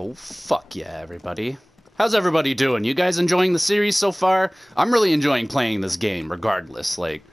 Oh, fuck yeah, everybody. How's everybody doing? You guys enjoying the series so far? I'm really enjoying playing this game, regardless. Like,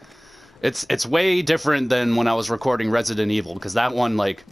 it's it's way different than when I was recording Resident Evil, because that one, like,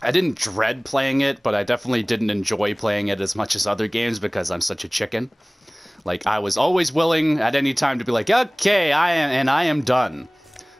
I didn't dread playing it, but I definitely didn't enjoy playing it as much as other games because I'm such a chicken. Like, I was always willing at any time to be like, okay, I am, and I am done.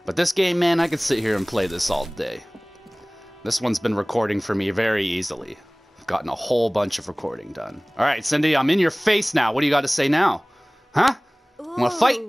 But this game, man, I could sit here and play this all day. This one's been recording for me very easily. Gotten a whole bunch of recording done. All right, Cindy, I'm in your face now. What do you got to say now? Huh? Wanna fight?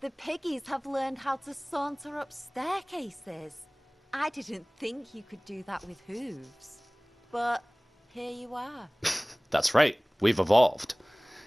The piggies have learned how to saunter up staircases. I didn't think you could do that with hooves. But here you are. That's right. We've evolved.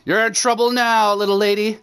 You're in trouble now, little lady.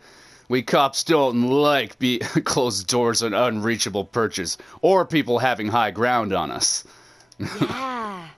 We cops don't like be closed doors and unreachable perches, or people having high ground on us. yeah,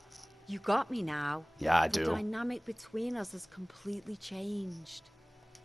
you got me now. Yeah, I the do. The dynamic between us has completely changed.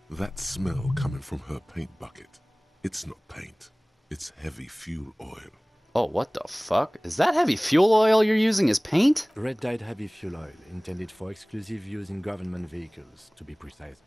That smell coming from her paint bucket. It's not paint. It's heavy fuel oil. Oh, what the fuck? Is that heavy fuel oil you're using as paint? Red dyed heavy fuel oil, intended for exclusive use in government vehicles, to be precise.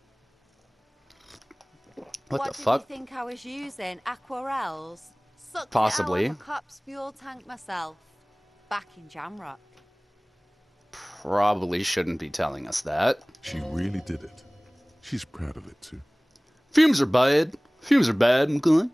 What, what the did fuck? you think I was using? Aquarels? Sucked Possibly. It out of a cop's fuel tank myself. Back in Jamrock. Probably shouldn't be telling us that. She really did it. She's proud of it too. Fumes are bad. Fumes are bad. Okay.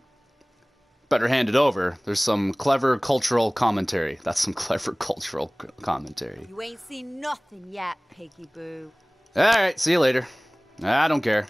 Better hand it over. There's some clever cultural commentary. That's some clever cultural commentary. You ain't seen nothing yet, Piggy Boo. All right, see you later. I don't care.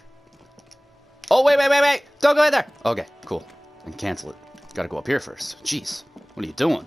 Oh, wait, wait, wait, wait. Don't go in there. Okay, cool. And cancel it. Gotta go up here first. Jeez, what are you doing?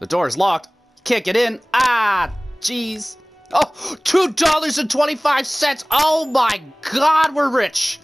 The door is locked. Can't get in. Ah, jeez. Oh, two dollars and twenty-five cents. Oh my God, we're rich.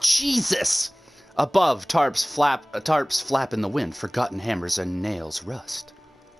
Jesus. Above, tarps flap, uh, tarps flap in the wind. Forgotten hammers and nails rust.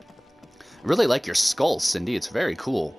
I really like your skull, Cindy. It's very cool.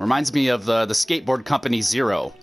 Reminds me of uh, the skateboard company Zero.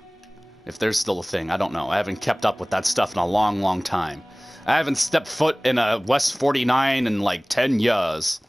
If there's still a thing, I don't know. I haven't kept up with that stuff in a long, long time. I haven't stepped foot in a West 49 in like 10 years.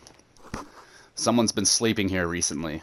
Someone's been sleeping here recently.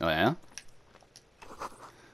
Oh, yeah?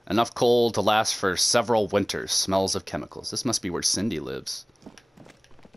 Enough coal to last for several winters. Smells of chemicals. This must be where Cindy lives.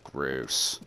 Gross.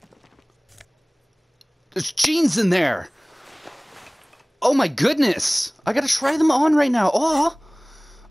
There's jeans in there! Oh my goodness! I gotta try them on right now. Oh,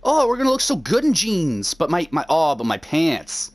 oh, we're gonna look so good in jeans. But my my oh, but my pants.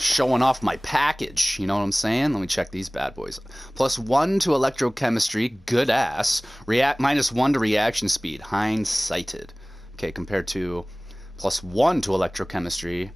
Showing off my package. You know what I'm saying? Let me check these bad boys. Plus one to electrochemistry. Good ass. React minus one to reaction speed. Hindsighted. Okay, compared to plus one to electrochemistry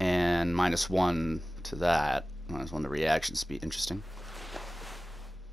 and minus one to that. Minus one to reaction speed. Interesting.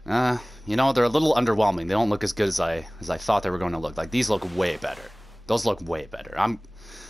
Uh, you know, they're a little underwhelming. They don't look as good as I as I thought they were going to look. Like these look way better. Those look way better. I'm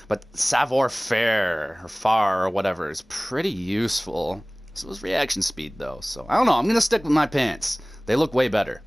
but Savoir Faire or Far or whatever is pretty useful. So is reaction speed though. So I don't know. I'm gonna stick with my pants. They look way better.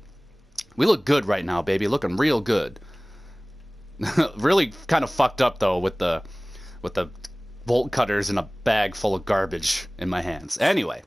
We look good right now, baby. Looking real good. really kind of fucked up though with the with the bolt cutters and a bag full of garbage in my hands. Anyway,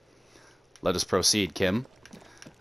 let us proceed, Kim.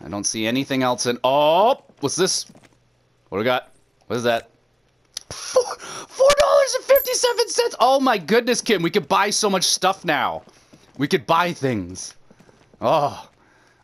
I don't see anything else in. Oh, what's this? What do we got? What is that? Four four dollars and fifty-seven cents. Oh my goodness, Kim, we could buy so much stuff now. We could buy things. Oh,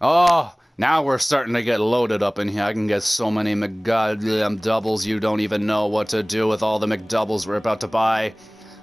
oh. Now we're starting to get loaded up in here. I can get so many McGoddamn doubles. You don't even know what to do with all the McDoubles we're about to buy.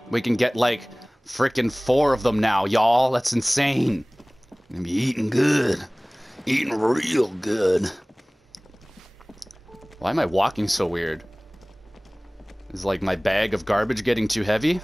We can get like freaking four of them now, y'all. That's insane. And be eating good. Eating real good. Why am I walking so weird? Is like my bag of garbage getting too heavy?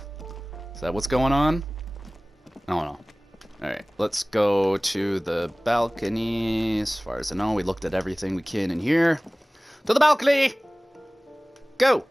Is that what's going on? I don't know. Alright, let's go to the balcony. As far as I know, we looked at everything we can in here. To the balcony! Go!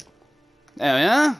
We are.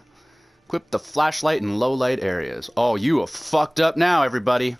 Equip the flashlight in low light areas. Oh, you are fucked up now, everybody.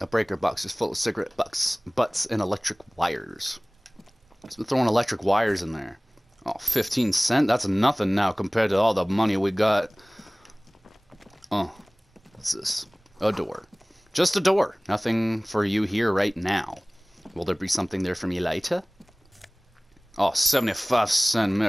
A breaker box is full of cigarette butts, butts and electric wires. It's been throwing electric wires in there. Oh, 15 cent? That's nothing now compared to all the money we got. Oh, what's this? A door. Just a door. Nothing for you here right now. Will there be something there for me later? Oh, 75 cent. We're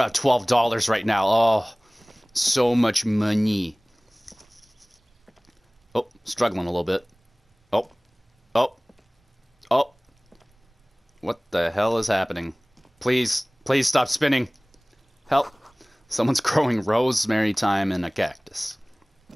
at $12 right now. Oh, so much money. Oh, struggling a little bit. Oh, oh, oh. What the hell is happening? Please, please stop spinning. Help. Someone's growing rosemary thyme in a cactus.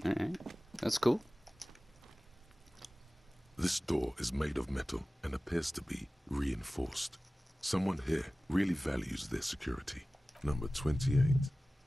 Alright, that's cool. This door is made of metal and appears to be reinforced. Someone here really values their security. Number 28.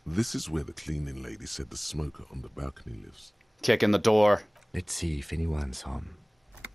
This is where the cleaning lady said the smoker on the balcony lives. Kick in the door. Let's see if anyone's home.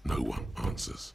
No one answers.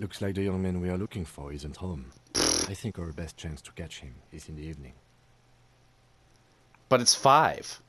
Looks like the young man we are looking for isn't home. I think our best chance to catch him is in the evening. But it's five.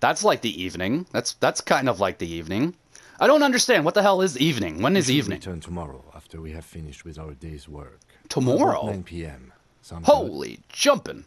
That's like the evening. That's that's kind of like the evening. I don't understand. What the hell is evening? When is evening? Return tomorrow after we have finished with our day's work. Tomorrow? About 9 p.m. Sound good? Holy jumping.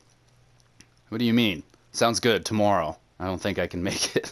What do you mean? Sounds good. Tomorrow. I don't think I can make it.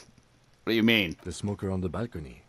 What do you mean? The smoker on the balcony.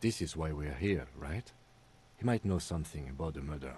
This is why we're here, right? He might know something about the murder.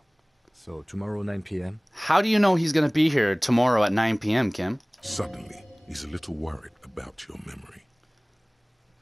So tomorrow 9 p.m. How do you know he's going to be here tomorrow at 9 p.m., Kim? Suddenly, he's a little worried about your memory.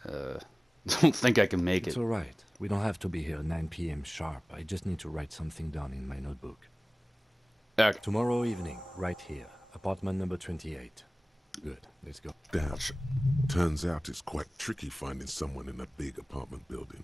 Uh, don't think I can make It's it. It's all right. We don't have to be here 9 p.m. sharp. I just need to write something down in my notebook. Okay. Tomorrow evening, right here, apartment number 28. Good. Let's go. Damn. Turns out it's quite tricky finding someone in a big apartment building.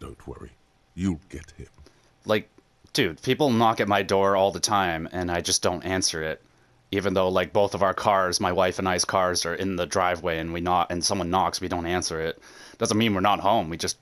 Don't worry. You'll get him. Like, dude, people knock at my door all the time and I just don't answer it. Even though like both of our cars, my wife and I's cars are in the driveway and we knock and someone knocks, we don't answer it. Doesn't mean we're not home. We just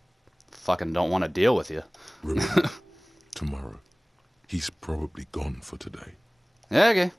fucking don't want to deal with you. Remember, tomorrow. He's probably gone for today. Yeah, okay.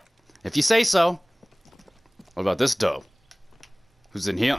If you say so. What about this dough? Who's in here?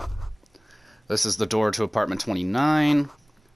This is the door to apartment 29.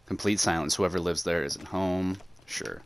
Complete silence. Whoever lives there isn't home. Sure.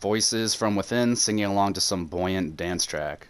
Voices from within singing along to some buoyant dance track.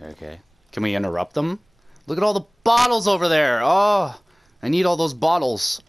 Okay. Can we interrupt them? Look at all the bottles over there. Oh, I need all those bottles.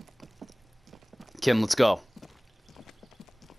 Kim, let's go.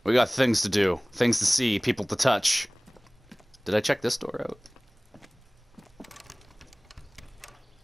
We got things to do, things to see, people to touch. Did I check this door out?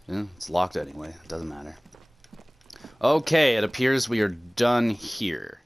Yeah, it's locked anyway. It doesn't matter. Okay, it appears we are done here.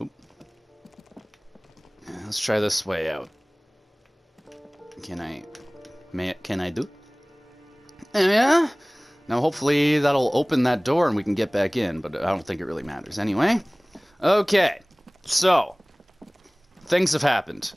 Oop. Let's try this way out. Can I? May can I do? Eh, yeah. Now hopefully that'll open that door and we can get back in, but I don't think it really matters anyway. Okay, so things have happened.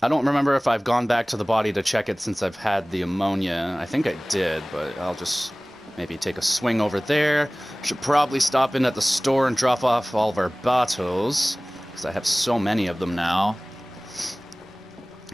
I don't remember if I've gone back to the body to check it since I've had the ammonia. I think I did, but I'll just maybe take a swing over there. Should probably stop in at the store and drop off all of our bottles, because I have so many of them now.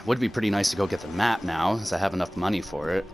Would be pretty nice to go get the map now, as I have enough money for it.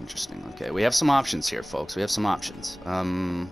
Interesting. Okay, we have some options here, folks. We have some options. Um,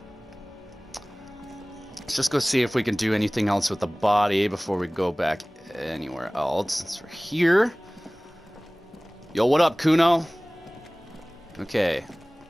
let's just go see if we can do anything else with the body before we go back anywhere else. Since we're here. Yo, what up, Cuno? Okay,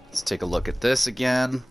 let's take a look at this again.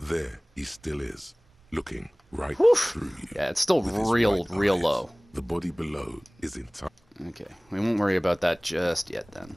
There he still is, looking right Whew. through you. Yeah, it's still real, white real eyes. low. The body below is entire. Okay, we won't worry about that just yet then.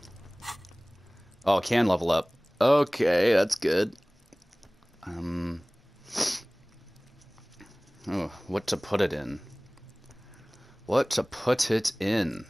Oh, can level up. Okay, that's good. Um, oh, what to put it in? What to put it in?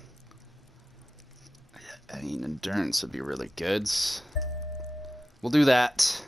I mean, endurance would be really good. We'll do that.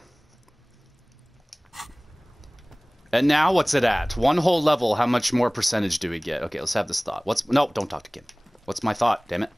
And now what's it at? One whole level, how much more percentage do we get? Okay, let's have this thought. What's no, don't talk to Kim. What's my thought? Damn it.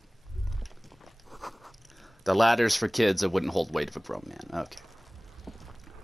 The ladders for kids It wouldn't hold weight of a grown man. Okay.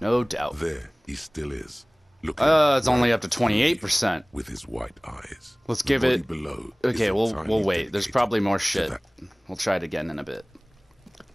No doubt. There he still is, looking. Uh, it's only up to 28%. With his white eyes. Let's give it- below. Okay, we'll we'll wait. There's probably more shit. We'll try it again in a bit.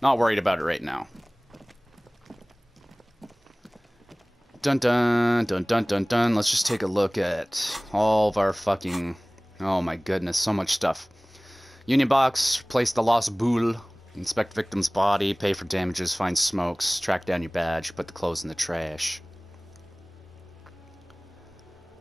Not worried about it right now. Dun dun dun dun dun dun. Let's just take a look at all of our fucking. Oh my goodness, so much stuff. Union box, place the lost boule. Inspect victim's body, pay for damages, find smokes, track down your badge, put the clothes in the trash.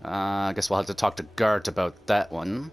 Uh, I guess we'll have to talk to Garte about that one.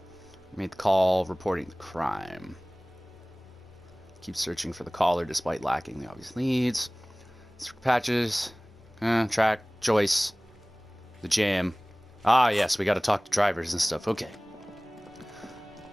Made the call reporting the crime. Keep searching for the caller despite lacking the obvious leads. Patches, uh, track, Joyce, the jam. Ah, yes, we gotta talk to drivers and stuff. Okay.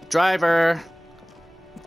Driver!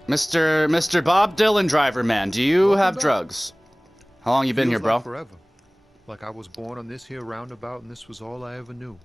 Mr. Mr. Bob Dylan driver man, do you Welcome have back. drugs? How long you been Feels here, bro? Like forever. Like I was born on this here roundabout and this was all I ever knew.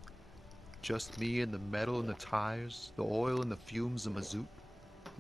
Just me and the metal and the tires, the oil and the fumes of mazut.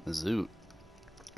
Zoot.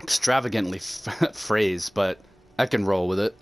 Extravagantly f- phrased, but I can roll with it.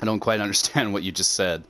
I don't quite understand what you just said.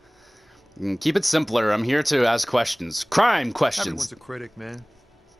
Mm, Keep it simpler. I'm here to ask questions. Crime questions. Everyone's a critic, man.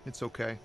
It's okay.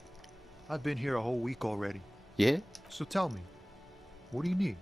I've been here a whole week already. Yeah? So tell me, what do you need?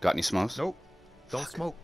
Got any smokes? Nope, don't smoke.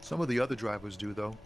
Some of the other drivers do, though.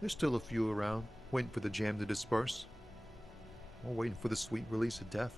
There's still a few around, waiting for the jam to disperse. Or waiting for the sweet release of death.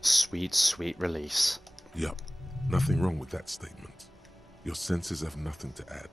Sweet, sweet release. Yup, nothing wrong with that statement. Your senses have nothing to add.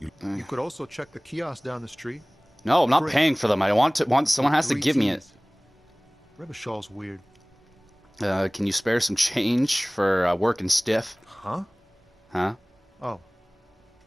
You could also check the kiosk down the street. No, I'm not Great. paying for them. I want to. Want someone has to give me it. teas. Rebishaw's weird. Uh, can you spare some change for uh, working stiff? Huh? Huh? Oh.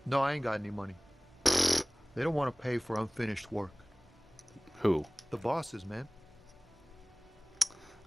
No, I ain't got any money. they don't want to pay for unfinished work. Who? The bosses, man.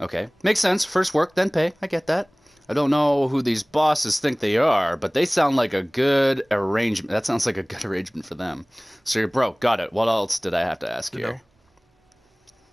Okay, makes sense. First work, then pay. I get that. I don't know who these bosses think they are, but they sound like a good arrangement. That sounds like a good arrangement for them. So you're broke. Got it. What else did I have to ask You know.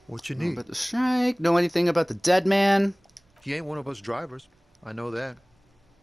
What you Know need? about the strike? Know anything about the dead man? He ain't one of us drivers. I know that.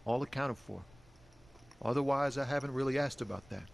All accounted for. Otherwise, I haven't really asked about that.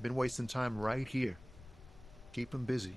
Been wasting time right here. Keep him busy.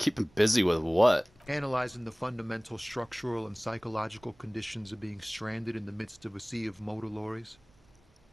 Keep him busy with what? Analyzing the fundamental structural and psychological conditions of being stranded in the midst of a sea of motor lorries.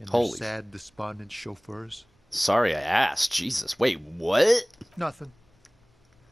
And their Holy- sad, despondent chauffeurs. Sorry, I asked. Jesus. Wait, what? Nothing.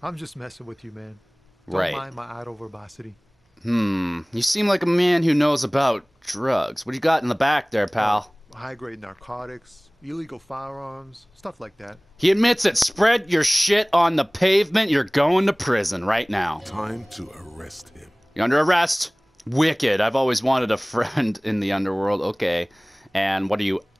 I'm just messing with you, man. Don't Right. mind my idle verbosity. Hmm. You seem like a man who knows about drugs. What do you got in the back there, pal? High grade narcotics, illegal firearms, stuff like that. He admits it. Spread your shit on the pavement. You're going to prison right now. Time to arrest him. You're under arrest. Wicked. I've always wanted a friend in the underworld. Okay. And what are you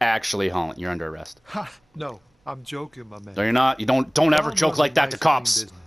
actually hauling? You're under arrest. Ha! No, I'm joking, my man. No, you're not. You don't. Don't ever joke like that nice, to cops. business.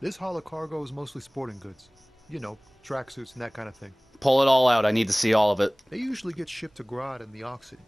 This haul of cargo is mostly sporting goods. You know, tracksuits and that kind of thing. Pull it all out. I need to see all of it. They usually get shipped to Graad and the Occident.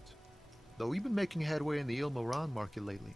Though we've been making headway in the Iilmaraa market lately.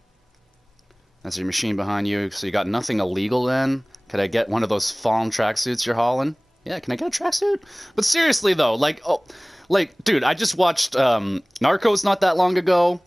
That's your machine behind you. So you got nothing illegal then? Could I get one of those fallen tracksuits you're hauling? Yeah, can I get a tracksuit? But seriously though, like, oh, like, dude, I just watched um, Narcos not that long ago,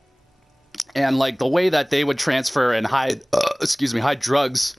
and like the way that they would transfer and hide, uh, excuse me, hide drugs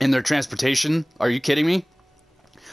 in their transportation. Are you kidding me?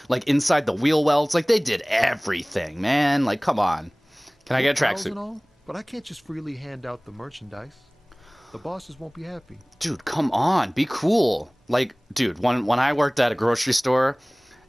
Like inside the wheel wells, like they did everything, man. Like, come on. Can I get a tracksuit? But I can't just freely hand out the merchandise. The bosses won't be happy. dude, come on, be cool. Like, dude, when when I worked at a grocery store,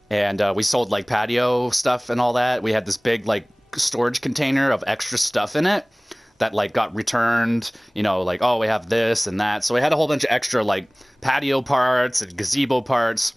and uh, we sold like patio stuff and all that, we had this big like storage container of extra stuff in it that like got returned. You know, like oh, we have this and that. So we had a whole bunch of extra like patio parts and gazebo parts.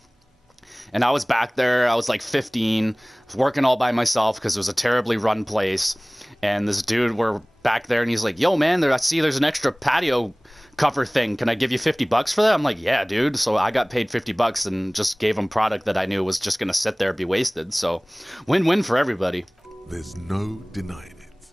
And I was back there. I was like 15, working all by myself because it was a terribly run place. And this dude, were back there, and he's like, "Yo, man, there, I see there's an extra patio cover thing. Can I give you 50 bucks for that?" I'm like, "Yeah, dude." So I got paid 50 bucks and just gave him product that I knew was just gonna sit there and be wasted. So, win-win for everybody. There's no denying it.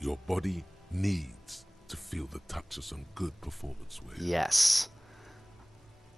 Your body needs to feel the touch of some good performance wear. Yes.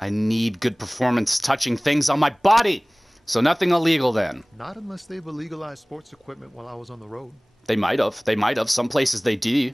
I need good performance touching things on my body. So nothing illegal then. Not unless they've illegalized sports equipment while I was on the road. They might have. They might have. Some places they do.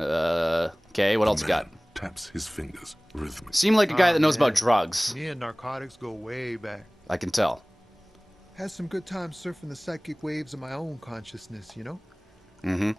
Uh, okay. What else you got? Taps his fingers rhythmically. Seem like a guy Oh, that knows man. about drugs. Me and narcotics go way back. I can tell. Had some good times surfing the psychic waves of my own consciousness, you know? Mm-hmm.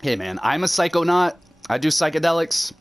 Hey man, I'm a psychonaut. I do psychedelics,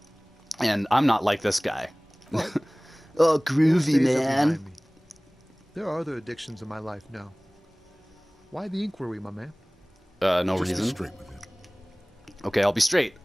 and I'm not like this guy. But Oh, groovy man. There are other addictions in my life now. Why the inquiry, my man? Uh, no Just be reason. straight with him. Okay, I'll be straight.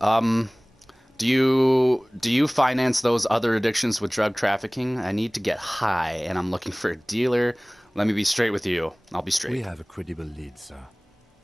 Um, do you do you finance those other addictions with drug trafficking? I need to get high, and I'm looking for a dealer. Let me be straight with you. I'll be straight. We have a credible lead, sir.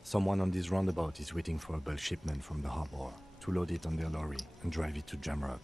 Someone on this roundabout is waiting for a bulk shipment from the harbor to load it on their lorry and drive it to Jamrock.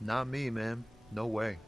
Not me, man. No way.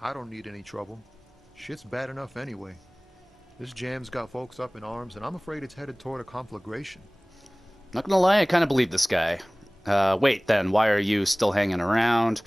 I don't need any trouble. Shit's bad enough anyway. This jam's got folks up in arms, and I'm afraid it's headed toward a conflagration. Not gonna lie, I kind of believe this guy. Uh, wait, then why are you still hanging around?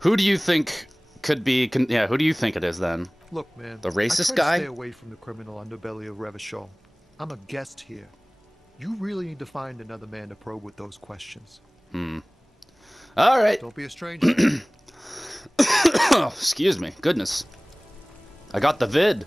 Who do you think could be? Yeah, who do you think it is then? Look, man. The racist guy? Stay away from the criminal underbelly of Revachol. I'm a guest here. You really need to find another man to probe with those questions. Hmm. All right. Don't be a stranger. Excuse me. Goodness. I got the vid.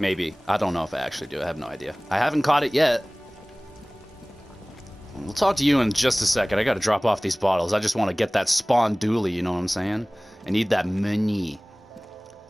Maybe. I don't know if I actually do. I have no idea. I haven't caught it yet. We'll talk to you in just a second. I gotta drop off these bottles. I just want to get that spawn dually, you know what I'm saying? I need that money.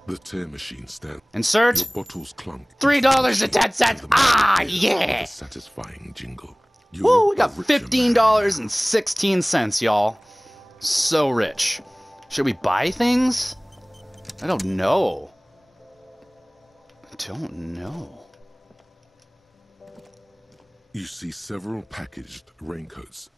The tear machine stands. Insert Your bottles clunk. three dollars and ten cents. Ah, yeah! Satisfying jingle. Woo, we got fifteen dollars and sixteen y'all. So rich. Should we buy things? I don't know. I don't know. You see several packaged raincoats.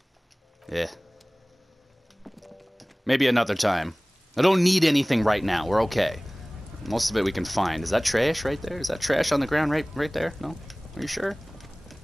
Yeah. Maybe another time. I don't need anything right now. We're okay. Most of it we can find. Is that trash right there? Is that trash on the ground right right there? No? Are you sure?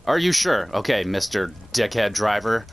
Are you sure? Okay, Mr. Dickhead Driver.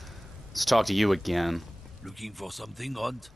Let's talk to you again. Looking for something, Hunt?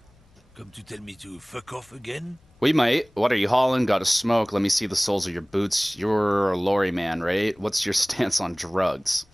Come to tell me to fuck off again? We might. What are you hauling? Got a smoke. Let me see the soles of your boots. You're a lorry man, right? What's your stance on drugs?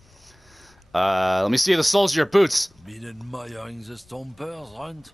Uh, let me see the soles of your boots. Been admiring the stompers, Hunt?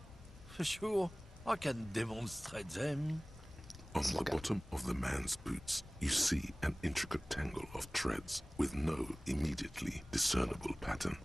For sure, I can demonstrate them. On the bottom of the man's boots, you see an intricate tangle of treads with no immediately discernible pattern.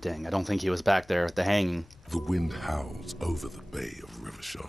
Dang, I don't think he was back there at the hanging. The wind howls over the bay of Revachol,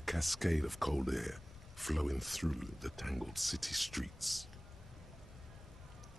a cascade of cold air flowing through the tangled city streets.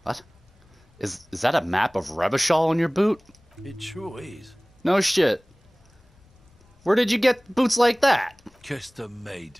What? Is is that a map of Revachol on your boot? It sure is. No shit. Where did you get boots like that? Custom made.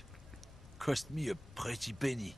Cost me a pretty penny.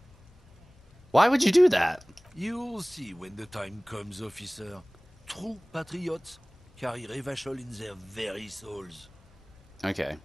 Why would you do that? You'll see when the time comes, officer. True patriots carry Revachol in their very souls. Okay.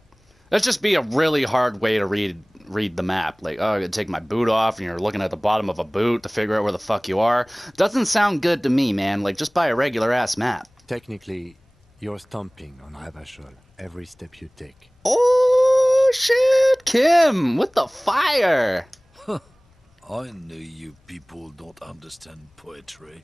That'd just be a really hard way to read read the map. Like, oh, I gotta take my boot off, and you're looking at the bottom of a boot to figure out where the fuck you are. Doesn't sound good to me, man. Like, just buy a regular ass map. Technically, you're stomping on Revachol every step you take. Oh shit, Kim, with the fire. I know you people don't understand poetry.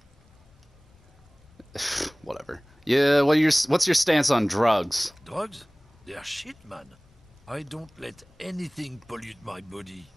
Whatever. Yeah, what your what's your stance on drugs? Drugs? They're shit, man. I don't let anything pollute my body.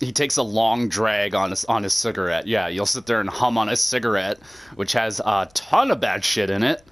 he takes a long drag on his on his cigarette. Yeah, you'll sit there and hum on a cigarette, which has a ton of bad shit in it.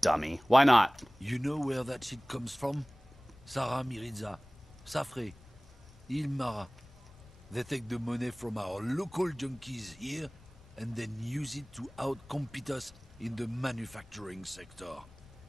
Dummy. Why not? You know where that shit comes from? Saramiriza, Safre, Iilmaraa. They take the money from our local junkies here and then use it to outcompete us in the manufacturing sector.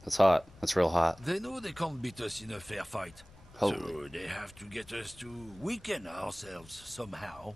That's hot. That's real hot. They know they can't beat us in a fair fight. Holy. So they have to get us to weaken ourselves somehow.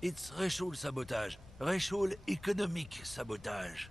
It's racial sabotage, racial economic sabotage.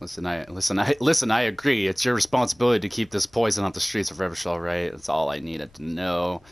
Listen, I listen, I listen. I agree. It's your responsibility to keep this poison off the streets of Revachol, right? That's all I needed to know.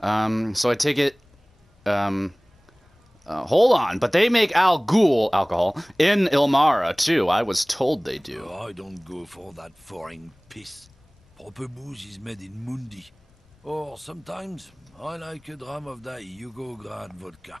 Um, so I take it. Um, uh, hold on, but they make Al Ghul alcohol in Iilmaraa too. I was told they do. I don't go for that foreign piss. Proper booze is made in Mundi. Or sometimes I like a dram of that Yugo-Graad vodka.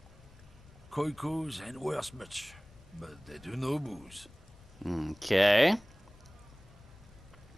Koikos and worse much, but they do no booze. Okay.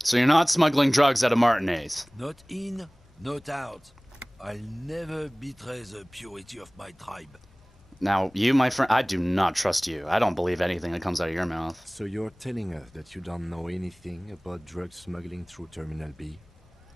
So you're not smuggling drugs out of Martinaise. Not in, not out. I'll never betray the purity of my tribe. Now, you, my friend, I do not trust you. I don't believe anything that comes out of your mouth. So you're telling us that you don't know anything about drug smuggling through Terminal B?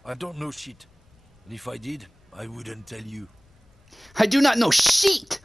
I don't know shit. And if I did, I wouldn't tell you. I do not know shit.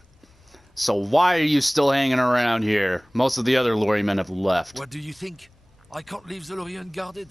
So why are you still hanging around here? Most of the other lorrymen have left. What do you think? I can't leave the lorry unguarded.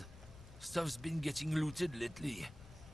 Stuff's been getting looted lately.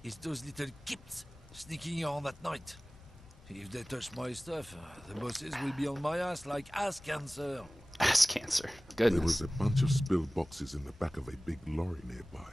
It's those little kips sneaking around at night. If they touch my stuff, uh, the bosses will be on my ass like ass cancer. Ass cancer. Goodness. There was a bunch of spilled boxes in the back of a big lorry nearby.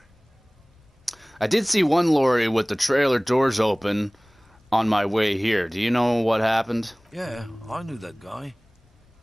I did see one lorry with the trailer doors open on my way here. Do you know what happened? Yeah, I knew that guy.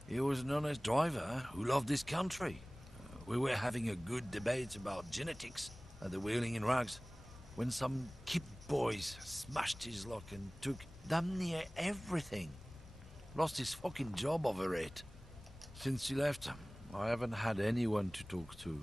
He was an honest driver who loved this country. Uh, we were having a good debate about genetics at the Whirling in Rags when some kid boys smashed his lock and took damn near everything. Lost his fucking job over it. Since he left, I haven't had anyone to talk to.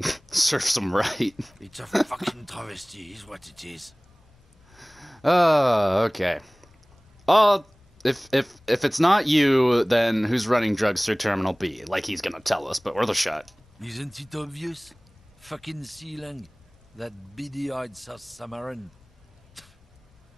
Serves him right. It's a fucking travesty, is what it is. Oh, okay. Oh, if if if it's not you, then who's running drugs through Terminal B? Like he's gonna tell us, but we're the shot. Isn't it obvious? Fucking Siileng, that beady-eyed South Samaran.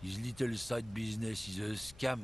His little side business is a scam.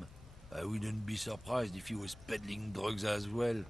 I wouldn't be surprised if he was peddling drugs as well.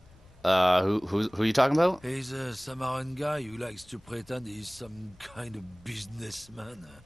Uh, who who who are you talking about? He's a Samaran guy who likes to pretend he's some kind of businessman. Uh,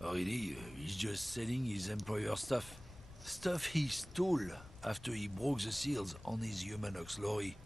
Really, uh, he's just selling his employer stuff. Stuff he stole after he broke the seals on his Humanox lorry.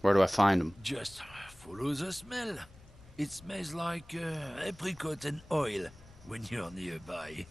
Where do I find him? Just follow the smell. It smells like uh, apricot and oil when you're nearby.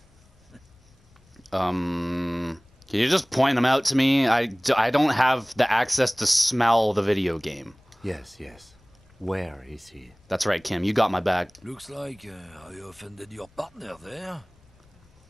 Um, can you just point them out to me? I, I don't have the access to smell the video game. Yes, yes. Where is he? That's right, Kim. You got my back. Looks like uh, I offended your partner there.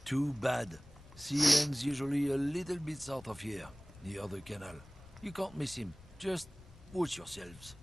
Too bad. Siileng's usually a little bit south of here, near the canal. You can't miss him. Just watch yourselves.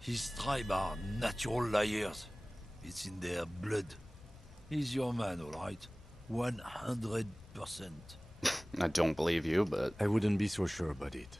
His tribe are natural liars. It's in their blood. He's your man, all right. 100%. I don't believe you, but I wouldn't be so sure about it.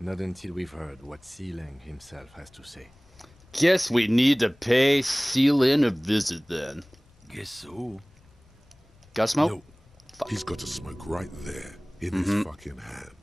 Not until we've heard what Siileng himself has to say. guess we need to pay Siileng a visit then. Guess so. Got smoke? No. He's got a smoke right there in his mm-hmm. fucking hand.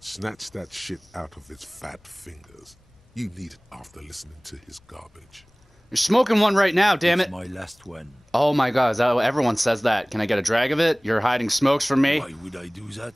Snatch that shit out of his fat fingers. You need it after listening to his garbage. You're smoking one right now, damn It's it. my last one. Oh my god, is that, everyone says that. Can I get a drag of it? You're hiding smokes from me? Why would I do that?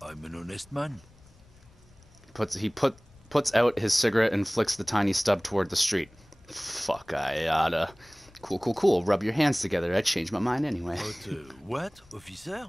I'm an honest man. Puts he put puts out his cigarette and flicks the tiny stub toward the street. Fuck, I oughta. Cool, cool, cool. Rub your hands together. I changed my mind anyway. But, uh, what, officer?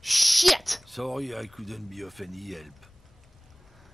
Shit! Sorry I couldn't be of any help.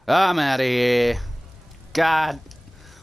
I'm out of here. God.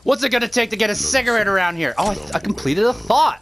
What's it gonna take to get a cigarette around here? Oh, I, I completed a thought.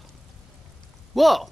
Whoa.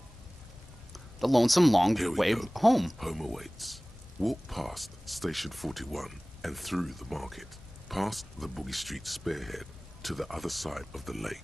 The lonesome long way go. home. Home awaits. Walk past Station 41 and through the market, past the Boogie Street spearhead to the other side of the lake,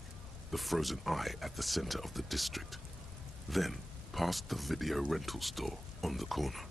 the frozen eye at the center of the district. Then past the video rental store on the corner.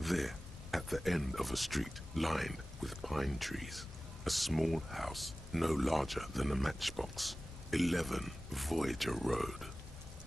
There, at the end of a street lined with pine trees, a small house no larger than a matchbox. 11 Voyager Road.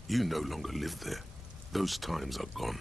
You no longer live there. Those times are gone.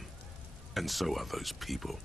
And so are those people.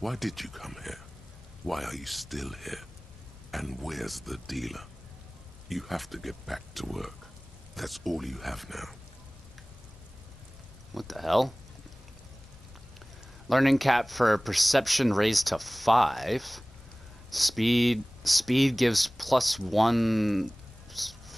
Why did you come here? Why are you still here? And where's the dealer? You have to get back to work. That's all you have now. What the hell? Learning cap for perception raised to five. Speed speed gives plus one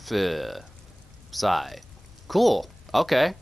psi. Cool. Okay.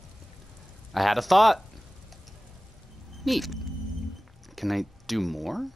I had a thought. Neat. Can I do more?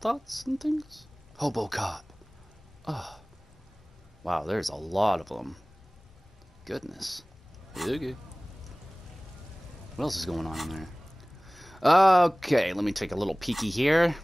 Thoughts and things? Hobo cop. Oh. Wow, there's a lot of them. Goodness. What else is going on in there? Okay, let me take a little peeky here.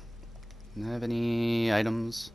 Have any items?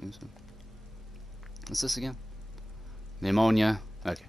What's this again? Pneumonia. Okay.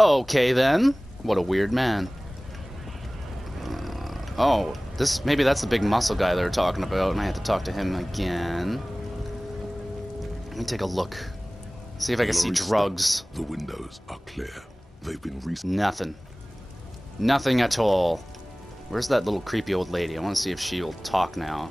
Okay then. What a weird man. Uh, oh, this maybe that's the big muscle guy they were talking about, and I have to talk to him again. Let me take a look. See if I can see drugs. The windows are clear. They've been recently Nothing. Nothing at all. Where's that little creepy old lady? I want to see if she will talk now.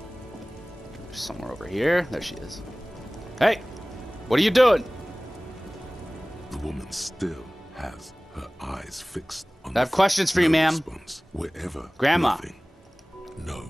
Somewhere over here. There she is. Hey! What are you doing? The woman still has her eyes fixed on I have questions for you, ma'am. Wherever. Grandma. nothing. No.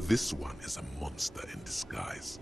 This one is a monster in disguise.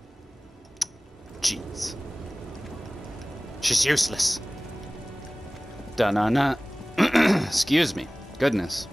Jeez. She's useless. Da-na-na. Excuse me. Goodness.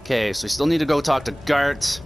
Okay, so we still need to go talk to Garte.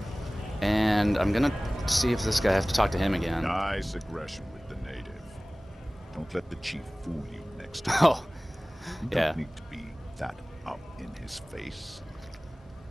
And I'm gonna see if this guy I have to talk to him again. Nice aggression with the native. Don't let the chief fool you next time. Oh, You yeah. don't need to be that up in his face.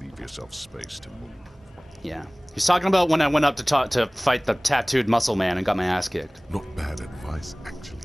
Leave yourself space to move. yeah. He's talking about when I went up to talk to fight the tattooed muscle man and got my ass kicked. Not bad advice, actually.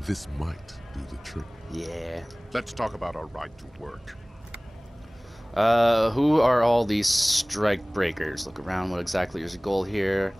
This might do the trick. Yeah. Let's talk about our right to work. Uh, who are all these strike breakers? Look around. What exactly is the goal here?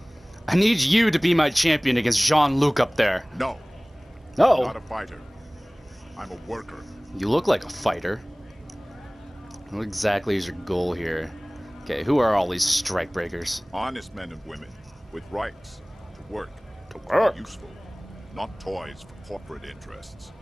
I need you to be my champion against Jean-Luc up there. No, Oh, not a fighter. I'm a worker. you look like a fighter. What exactly is your goal here? Okay, who are all these strike breakers? Honest men and women with rights to work. To work? Useful, not toys for corporate interests.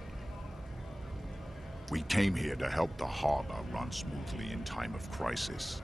We came here to help the harbor run smoothly in time of crisis.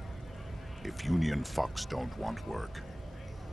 If Union fucks don't want work,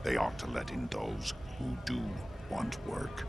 they ought to let in those who do want work.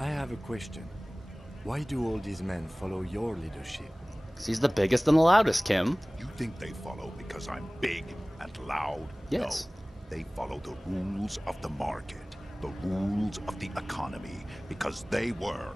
I have a question. Why do all these men follow your leadership? 'Cause he's the biggest and the loudest, Kim. You think they follow because I'm big and loud? Yes. No. They follow the rules of the market, the rules of the economy, because they were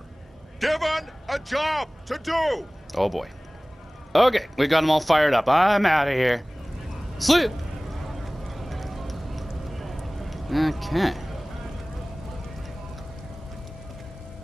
given a job to do. Oh boy. Okay, we got them all fired up. I'm out of here. Sleep. Okay.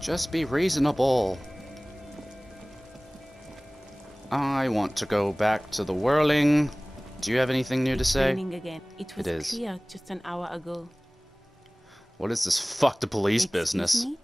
Just be reasonable. I want to go back to the whirling. Do you have anything new to say? Raining again. It was is. clear just an hour ago. What is this fuck the police Excuse business? me?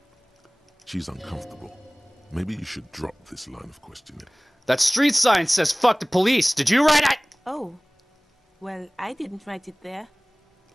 She's uncomfortable. Maybe you should drop this line of questioning. That street sign says fuck the police. Did you write it? Oh, well, I didn't write it there.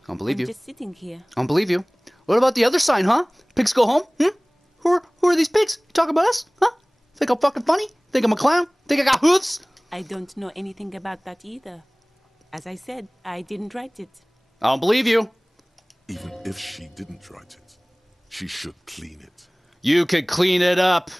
I don't believe I'm you. just sitting here. I don't believe you. What about the other sign, huh? Pigs go home? Hmm? Who are, who are these pigs? You talking about us? Huh? Think I'm fucking funny? Think I'm a clown? Think I got hoofs? I don't know anything about that either. As I said, I didn't write it. I don't believe you. Even if she didn't write it, she should clean it. You could clean it up.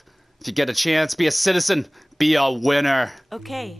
If you get a chance, be a citizen. Be a winner. Okay,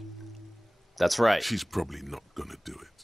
That's right. She's probably not gonna do it.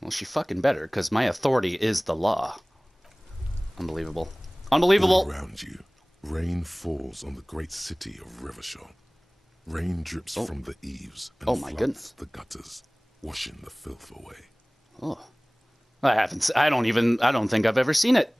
Well, she fucking better, because my authority is the law. Unbelievable. All Unbelievable. around you, rain falls on the great city of Revachol. Rain drips Oh. from the eaves and Oh my floods goodness. the gutters, washing the filth away. Oh. I haven't. I don't even. I don't think I've ever seen it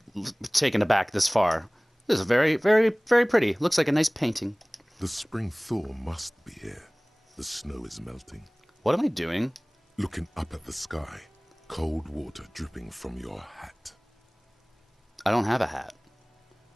taken aback this far. This is very, very, very pretty. Looks like a nice painting. The spring thaw must be here. The snow is melting. What am I doing? Looking up at the sky, cold water dripping from your hat. I don't have a hat.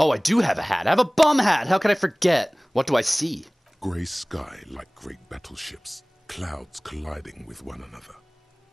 oh, I do have a hat. I have a bum hat. How could I forget? What do I see? Grey sky like great battleships, clouds colliding with one another.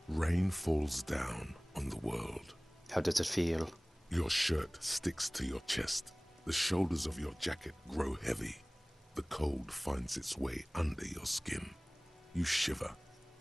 Rain falls down on the world. How does it feel? Your shirt sticks to your chest. The shoulders of your jacket grow heavy. The cold finds its way under your skin. You shiver,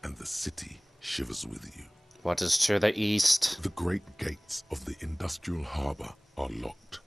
and the city shivers with you. What is to the east? The great gates of the industrial harbor are locked.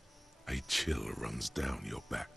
A chill runs down your back.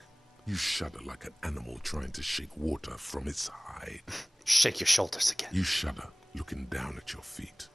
You shudder like an animal trying to shake water from its hide. Shake your shoulders again. You shudder, looking down at your feet.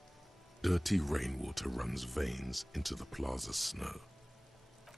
Dirty rainwater runs veins into the plaza snow.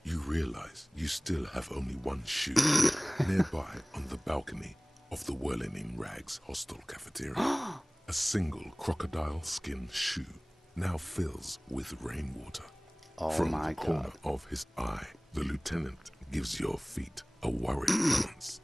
You realize you still have only one shoe nearby on the balcony of the Whirling in Rags hostel cafeteria. A single crocodile skin shoe now fills with rainwater. Oh From my the corner god. of his eye, the lieutenant gives your feet a worried glance.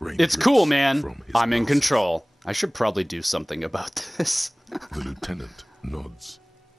It's cool, man. I'm in glasses. control. I should probably do something about this. The lieutenant nods,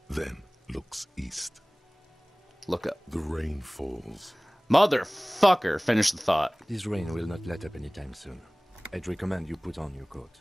then looks east. Look up. The rain falls. Motherfucker, finish the thought. This rain will not let up anytime soon. I'd recommend you put on your coat.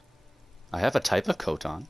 I have a type of coat on.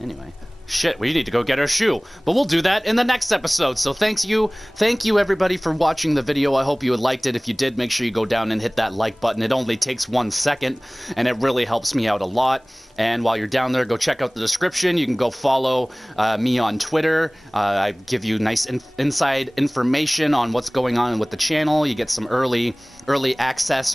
Anyway. Shit, we need to go get our shoe. But we'll do that in the next episode. So thanks you, thank you everybody for watching the video. I hope you liked it. If you did, make sure you go down and hit that like button. It only takes one second, and it really helps me out a lot. And while you're down there, go check out the description. You can go follow uh, me on Twitter. Uh, I give you nice in inside information on what's going on with the channel. You get some early early access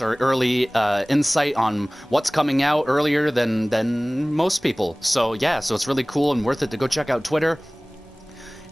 or early uh, insight on what's coming out earlier than than most people. So yeah, so it's really cool and worth it to go check out Twitter.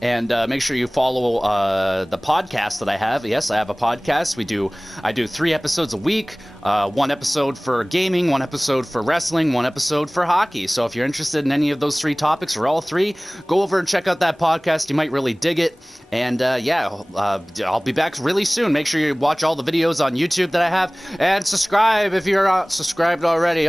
And uh, make sure you follow uh, the podcast that I have. Yes, I have a podcast. We do I do three episodes a week. Uh, one episode for gaming, one episode for wrestling, one episode for hockey. So if you're interested in any of those three topics or all three, go over and check out that podcast. You might really dig it. And uh, yeah, uh, I'll be back really soon. Make sure you watch all the videos on YouTube that I have and subscribe if you're not subscribed already.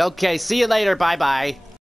Okay, see you later. Bye bye.